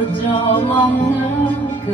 kocamanlık